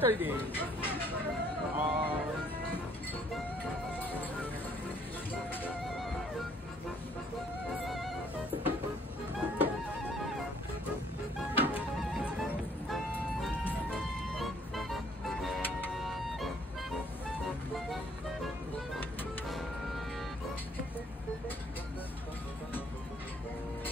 这一啊。